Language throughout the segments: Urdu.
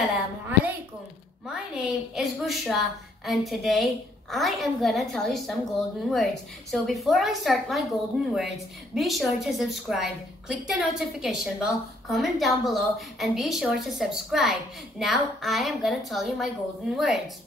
Assalamu alaikum. My name is Bushra and today I am gonna tell you some golden words. So before I start my golden words, be sure to subscribe. Click the notification bell, comment down below and be sure to subscribe. Now I am gonna tell you my golden words.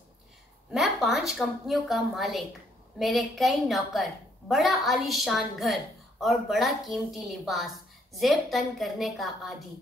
میں پانچ کمپنیوں کا مالک میرے کئی نوکر بڑا عالی شان گھر اور بڑا قیمتی لباس زیب تن کرنے کا عادی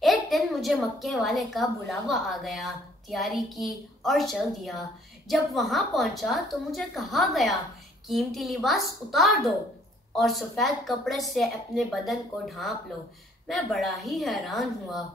ایک دن مجھے مکے والے کا بلاوا آ گیا، تیاری کی اور چل دیا۔ جب وہاں پہنچا تو مجھے کہا گیا، قیمتی لباس اتار دو اور سفید کپڑے سے اپنے بدن کو ڈھانپ لو۔ میں بڑا ہی حیران ہوا۔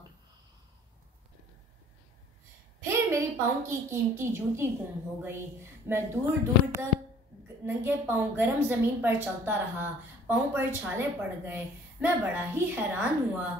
پھر میری پاؤں کی قیمتی جوتی گم ہو گئی۔ میں دور دور تک ننگے پاؤں گرم زمین پر چلتا رہا، پاؤں پر چھالے پڑ گئے۔ میں بڑا ہی حیران ہوا۔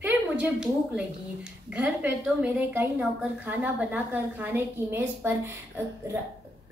پھر مجھے بھوک لگی۔ گھر پہ تو میرے کئی نوکر کھانا بنا کر کھانے کی میز پر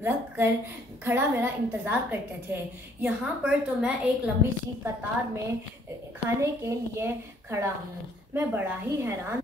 رکھ کر کھڑا میرا انتظار کرتے تھے۔ یہاں پر تو میں ایک لمبی سی قطار میں کھانے کے لیے کھڑا ہوں۔ میں بڑا ہی حیران۔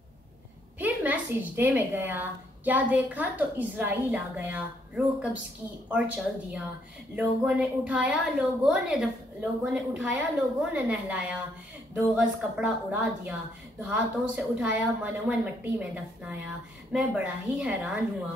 پھر میں سجدے میں گیا۔ کیا دیکھا تو اسرائیل آ گیا، روح قبض کی اور چل دیا۔ لوگوں نے اٹھایا، لوگوں نے دف... لوگوں نے اٹھایا، لوگوں نے نہلایا۔ دو غز کپڑا اڑا دیا تو ہاتھوں سے اٹھایا، منومن مٹی میں دفنایا۔ میں بڑا ہی حیران ہوا۔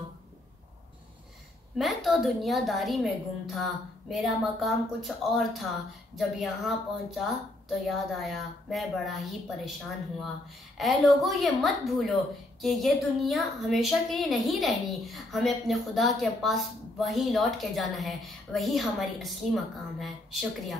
میں تو دنیا داری میں گم تھا، میرا مقام کچھ اور تھا۔ جب یہاں پہنچا تو یاد آیا، میں بڑا ہی پریشان ہوا۔ اے لوگوں یہ مت بھولو کہ یہ دنیا ہمیشہ کے لیے نہیں رہنی۔ ہمیں اپنے خدا کے پاس وہیں لوٹ کے جانا ہے، وہی ہماری اصلی مقام ہے۔ شکریہ۔